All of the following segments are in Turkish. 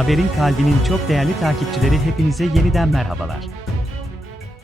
Haberin kalbinin çok değerli takipçileri hepinize yeniden merhabalar.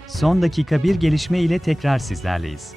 Son dakika bir gelişme ile tekrar sizlerleyiz.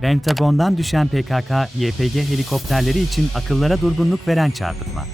Pentagon'dan düşen PKK-YPG helikopterleri için akıllara durgunluk veren çarpıtma.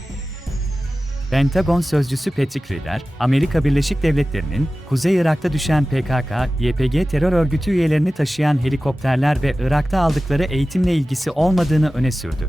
Pentagon sözcüsü Patrick Ryder, Amerika Birleşik Devletleri'nin Kuzey Irak'ta düşen PKK-YPG terör örgütü üyelerini taşıyan helikopterler ve Irak'ta aldıkları eğitimle ilgisi olmadığını öne sürdü.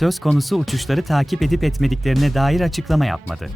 Söz konusu uçuşları takip edip etmediklerine dair açıklama yapmadı.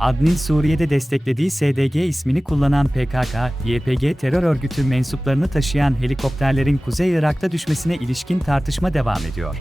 Adnin Suriye'de desteklediği SDG ismini kullanan PKK-YPG terör örgütü mensuplarını taşıyan helikopterlerin Kuzey Irak'ta düşmesine ilişkin tartışma devam ediyor.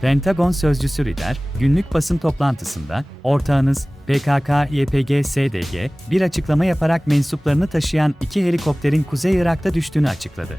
Pentagon sözcüsü Rider, günlük basın toplantısında, ortağınız PKK-YPG-SDG, bir açıklama yaparak mensuplarını taşıyan iki helikopterin Kuzey Irak'ta düştüğünü açıkladı.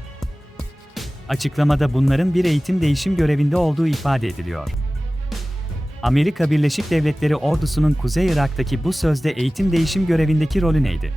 Açıklamada bunların bir eğitim değişim görevinde olduğu ifade ediliyor. Amerika Birleşik Devletleri ordusunun Kuzey Irak'taki bu sözde eğitim değişim görevindeki rolü neydi?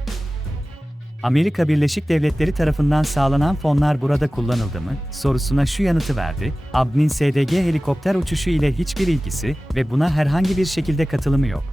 Amerika Birleşik Devletleri tarafından sağlanan fonlar burada kullanıldı mı? sorusuna şu yanıtı verdi. ABD'nin SDG helikopter uçuşu ile hiçbir ilgisi ve buna herhangi bir şekilde katılımı yok.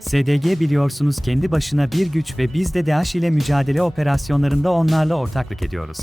SDG biliyorsunuz kendi başına bir güç ve biz de DAEŞ ile mücadele operasyonlarında onlarla ortaklık ediyoruz.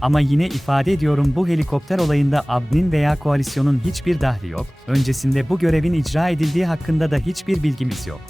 Ama yine ifade ediyorum bu helikopter olayında ABD'nin veya koalisyonun hiçbir dahli yok, öncesinde bu görevin icra edildiği hakkında da hiçbir bilgimiz yok.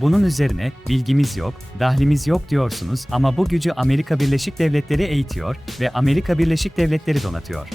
Bunun üzerine, bilgimiz yok, dahlimiz yok diyorsunuz ama bu gücü Amerika Birleşik Devletleri eğitiyor ve Amerika Birleşik Devletleri donatıyor.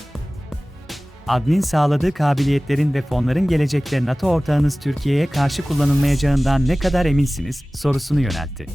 Adnin sağladığı kabiliyetlerin ve fonların gelecekte NATO ortağınız Türkiye'ye karşı kullanılmayacağından ne kadar eminsiniz sorusunu yöneltti.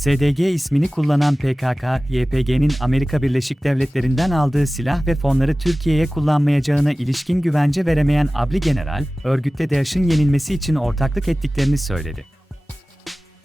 SDG ismini kullanan PKK, YPG'nin Amerika Birleşik Devletleri'nden aldığı silah ve fonları Türkiye'ye kullanmayacağına ilişkin güvence veremeyen Abli General, örgütte DAEŞ'in yenilmesi için ortaklık ettiklerini söyledi.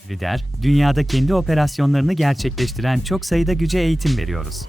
Lider, dünyada kendi operasyonlarını gerçekleştiren çok sayıda güce eğitim veriyoruz.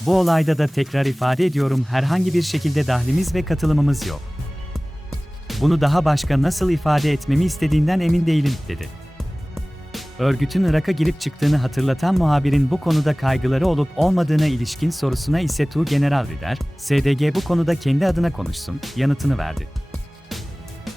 Bu olayda da tekrar ifade ediyorum herhangi bir şekilde dahlimiz ve katılımımız yok. Bunu daha başka nasıl ifade etmemi istediğinden emin değilim, dedi. Örgütün Irak'a girip çıktığını hatırlatan muhabirin bu konuda kaygıları olup olmadığına ilişkin sorusuna ise Tu General Rider, SDG bu konuda kendi adına konuşsun, yanıtını verdi.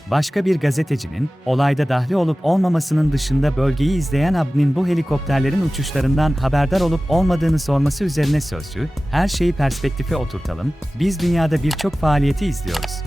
Başka bir gazetecinin, olayda dahli olup olmamasının dışında bölgeyi izleyen Abd'nin bu helikopterlerin uçuşlarından haberdar olup olmadığını sorması üzerine sözcü, her şeyi perspektife oturtalım, biz dünyada birçok faaliyeti izliyoruz.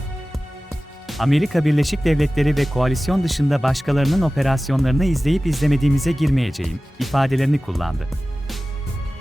Amerika Birleşik Devletleri ve koalisyon dışında başkalarının operasyonlarını izleyip izlemediğimize girmeyeceğim, ifadelerini kullandı.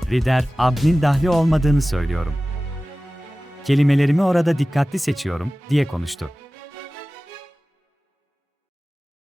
Rider, Abd'nin dahli olmadığını söylüyorum. Kelimelerimi orada dikkatli seçiyorum, diye konuştu.